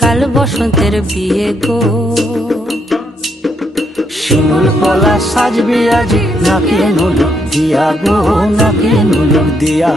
কাল বসন্তের বিয়ে গো। শিমুল কলা সাজবি আজ, নাকি নুলুক দিয়া গো, নাকি নুলুক দিয়া।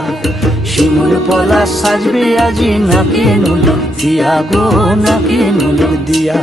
শিমুল পলা সাজবি আজি, নাকি নুলুক দিয়া গো, নাকি নুলুক দিয়া।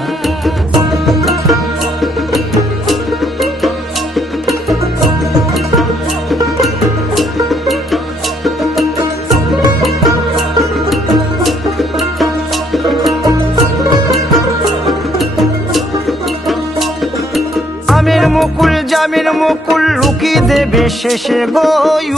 মুকুল জামিন মুকুল লুকি দেবে শেষে গো,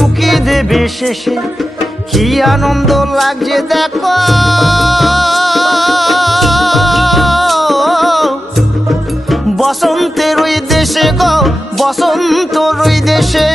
উকি দেবে শেষে। কি আনন্দ লাগছে দেখো। বসন্তের ওই দেশে গো, বসন্ত ওই দেশে।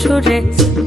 সুরে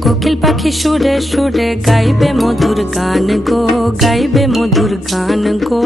কোকিল পাখি সুরে সুরে গাইবে মধুর গান গো গাইবে মধুর গান গো।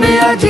শিমুল পলাশ